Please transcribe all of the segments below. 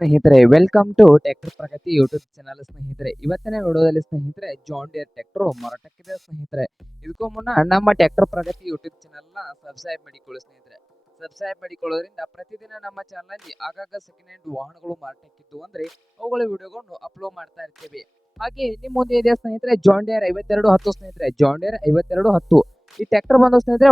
ಸ್ನೇಹಿತರೆ welcome to tractor Pragati YouTube channel ಸ್ನೇಹಿತರೆ. ಇವತ್ತಿನ ವಿಡಿಯೋದಲ್ಲಿ ಸ್ನೇಹಿತರೆ ಜಾನ್ ಡಿಯರ್ ಟ್ರ್ಯಾಕ್ಟರ್ ಮಾರಾಟಕ್ಕಿದೆ ಸ್ನೇಹಿತರೆ. ಇದಕ್ಕೂ ಮುನ್ನ ನಮ್ಮ ಟ್ರ್ಯಾಕ್ಟರ್ ಪ್ರಗತಿ ಯೂಟ್ಯೂಬ್ ಚಾನಲ್ನ ಸಬ್ಸ್ಕ್ರೈಬ್ ಮಾಡಿಕೊಳ್ಳಿ ಸ್ನೇಹಿತರೆ. ಸಬ್ಸ್ಕ್ರೈಬ್ ಮಾಡಿಕೊಳ್ಳೋದ್ರಿಂದ ಪ್ರತಿದಿನ ನಮ್ಮ ಚಾನಲ್ನಲ್ಲಿ ಆಗಾಗ ಸೆಕೆಂಡ್ ಹ್ಯಾಂಡ್ ವಾಹನಗಳು ಮಾರಾಟಕ್ಕಿದ್ದು ಅಂದ್ರೆ ಅವುಗಳ ವಿಡಿಯೋಗಳನ್ನು ಅಪ್ಲೋಡ್ ಮಾಡ್ತಾ ಇರ್ತೀವಿ. ಹಾಗೆ ನಿಮ್ಮ ಮುಂದೆ ಇದೆ ಸ್ನೇಹಿತರೆ ಜಾನ್ ಡಿಯರ್ ಐವತ್ತೆರಡು ಹತ್ತು ಸ್ನೇಹಿತರೆ. ಜಾನ್ ಡಿಯರ್ ಐವತ್ತೆರಡು ಹತ್ತು. ಈ ಟ್ರ್ಯಾಕ್ಟರ್ ಬಂದ ಸ್ನೇಹಿತರೆ,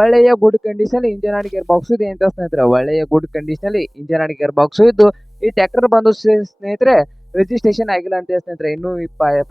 ಒಳ್ಳೆಯ ಗುಡ್ ಕಂಡೀಷನ್ ಇಂಜಿನ್ ಆಡಿ ಗೇರ್ ಬಾಕ್ಸ್ ಇದೆ ಅಂತ ಸ್ನೇಹಿತರೆ. ಒಳ್ಳೆಯ ಗುಡ್ ಕಂಡೀಷನ್ ಇಂಜಿನ್ ಆಡಿ ಗೇರ್ ಬಾಕ್ಸ್ ಇದ್ದು ಈ ಟ್ರ್ಯಾಕ್ಟರ್ ಬಂದು ಸ್ನೇಹಿತರೆ ರಿಜಿಸ್ಟ್ರೇಷನ್ ಆಗಿಲ್ಲ ಅಂತ ಸ್ನೇಹಿತರೆ, ಇನ್ನೂ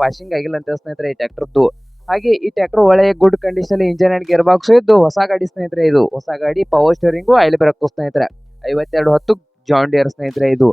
ಪಾಸಿಂಗ್ ಆಗಿಲ್ಲ ಅಂತ ಸ್ನೇಹಿತರೆ ಈ ಟ್ರ್ಯಾಕ್ಟರ್ದು ಹಾಗೆ ಈ ಟ್ರ್ಯಾಕ್ಟರ್ ಒಳ್ಳೆಯ good condition engine and gear box ಇದ್ದು ಹೊಸ ಗಾಡಿ ಸ್ನೇಹಿತರೆ ಇದು. ಹೊಸ ಗಾಡಿ ಪವರ್ ಸ್ಟೇರಿಂಗು ಆಯಿಲ್ ಬ್ರೇಕ್ ಸ್ನೇಹಿತರೆ. ಐವತ್ತೆರಡು ಹತ್ತು ಜಾನ್ ಡಿಯರ್ ಸ್ನೇಹಿತರೆ ಇದು.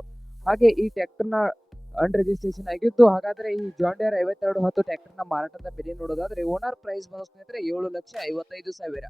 ಹಾಗೆ ಈ ಟ್ರ್ಯಾಕ್ಟರ್ನ ಅನ್ ರಿಜಿಸ್ಟ್ರೇಷನ್ ಆಗಿದ್ದು, ಹಾಗಾದ್ರೆ ಈ ಜಾನ್ ಡಿಯರ್ ಐವತ್ತೆರಡು ಹತ್ತು ಟ್ರ್ಯಾಕ್ಟರ್ನ ಮಾರಾಟದ ಬೆಲೆ ನೋಡೋದಾದ್ರೆ ಓನರ್ ಪ್ರೈಸ್ ಬಂದು ಸ್ನೇಹಿತರೆ ಏಳು ಲಕ್ಷ ಐವತ್ತೈದು ಸಾವಿರ.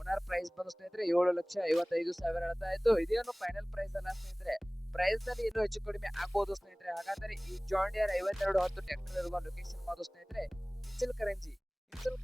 ಓನರ್ ಪ್ರೈಸ್ ಬಂದು ಸ್ನೇಹಿತರೆ ಏಳು ಲಕ್ಷ ಐವತ್ತೈದು ಸಾವಿರ ಹೇಳ್ತಾ ಇತ್ತು ಇದೇನು ಫೈನಲ್ ಪ್ರೈಸ್ ಅಲ್ಲ ಸ್ನೇಹಿತರೆ. ಪ್ರೈಸ್ನಲ್ಲಿ ಇನ್ನೂ ಹೆಚ್ಚು ಕಡಿಮೆ ಆಗ್ಬೋದು ಸ್ನೇಹಿತರೆ. ಹಾಗಾದ್ರೆ ಈ ಜಾಂಡಿಯರ್ ಡಿಯರ್ ಐವತ್ತೆರಡು ಹತ್ತು ಟ್ರ್ಯಾಕ್ಟರ್ ಇರುವ ಲೊಕೇಶನ್ ಮಾಡು ಸ್ನೇಹಿತರೆ? ಇಚಲ್ ಕರಂಜಿ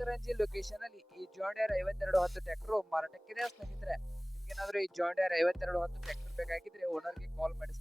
ಕರಂಜಿ ಲೊಕೇಶನ್ ಅಲ್ಲಿ ಈ ಜಾಂಡಿಯರ್ ಡಿಯರ್ ಐವತ್ತೆರಡು ಹತ್ತು ಟ್ರ್ಯಾಕ್ಟರ್ ಮಾರಾಟಕ್ಕಿದೆ ಸ್ನೇಹಿತರೆ? ನಿಮ್ಗೇನಾದ್ರೂ ಈ ಜಾಂಡಿಯರ್ ಡಿಯರ್ ಐವತ್ತೆರಡು ಹತ್ತು ಟ್ರ್ಯಾಕ್ಟರ್ ಬೇಕಾಗಿದ್ರೆ ಓನರ್ಗೆ ಕಾಲ್ ಮಾಡಿ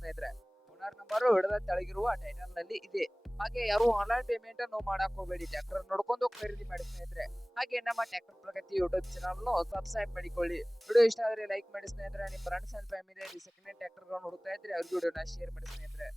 ನಂಬರ್ ಹಿಡಿದ ತೆಳಗಿರುವ ಟೈಟಲ್ನಲ್ಲಿ ಇದೆ. ಹಾಗೆ ಯಾರು ಆನ್ಲೈನ್ ಪೇಮೆಂಟ್ ಅನ್ನು ಮಾಡಕ್ ಹೋಗಬೇಡಿ. ಟ್ರ್ಯಾಕ್ಟರ್ ನೋಡ್ಕೊಂಡು ಖರೀದಿ ಮಾಡಿ ಸ್ನೇಹಿತರೆ ಹಾಗೆ ನಮ್ಮ tractor Pragati YouTube channel subscribe ಮಾಡಿಕೊಳ್ಳಿ. ವಿಡಿಯೋ ಇಷ್ಟ ಆದರೆ ಲೈಕ್ ಮಾಡಿ ಸ್ನೇಹಿತರೆ ನಿಮ್ಮ friends and family second hand tractor ಹುಡುಕ್ತಾ ಇದ್ರೆ ಅವ್ರಿಗೆ ವಿಡಿಯೋನ ಶೇರ್ ಮಾಡಿ ಸ್ನೇಹಿತರೆ